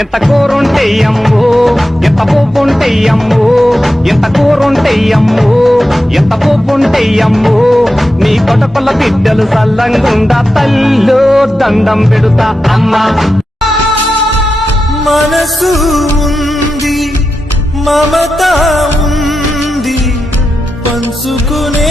ఎంత కూరుంటే అమ్మో ఎంత పువ్వుంటే అమ్మో ఎంత కూరుంటే అమ్మో ఎంత పువ్వుంటే అమ్మో నీ కొటకుల బిడ్డలు సల్లంగుండా తల్లు దండం పెడుతా అమ్మా. మనసు ఉంది మమత ఉంది పంచుకునే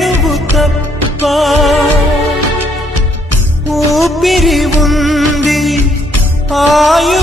నువ్వు తప్ప. ఊపిరి ఉంది ఆయు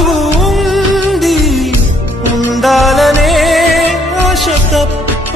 తప్ప.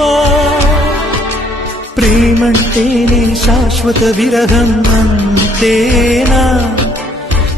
ప్రేమంటేనే శాశ్వత విరహం అంతేనా?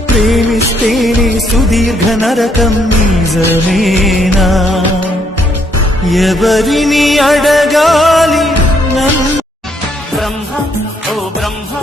ప్రేమిస్తేనే సుదీర్ఘ నరకం నిజమేనా? ఎవరిని అడగాలి? బ్రహ్మ ఓ బ్రహ్మ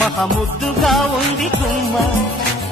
మహముద్దుగా ఉంది కుమ్మ.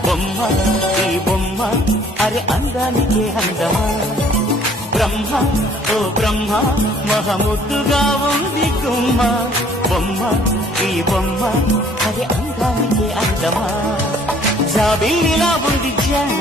బొమ్మ ఈ బొమ్మ అరే అందానికే అందమా? బ్రహ్మ ఓ బ్రహ్మ మహముద్దుగా ఉంది గుమ్మ. బొమ్మ ఈ బొమ్మ అది అందానికి అందమా? జాబీలా ఉంది జాన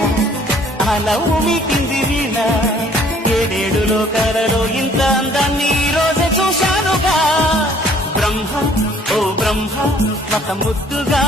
ఆ నవ్వు మీటింది వీణ. ఏడేడు లోకాలలో ఇంత అందాన్ని ఈ రోజే చూశానుగా. బ్రహ్మ ఓ బ్రహ్మ మత ముద్దుగా